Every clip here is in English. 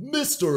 Mr.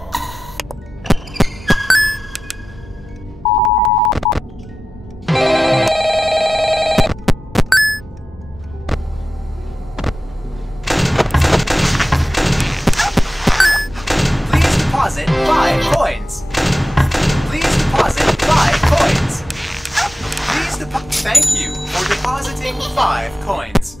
five coins.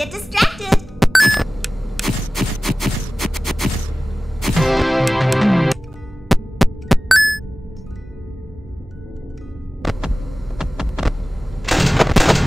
get distracted.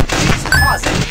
She's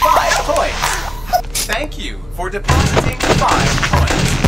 five points. Thank you for depositing five points.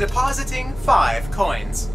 depositing five coins.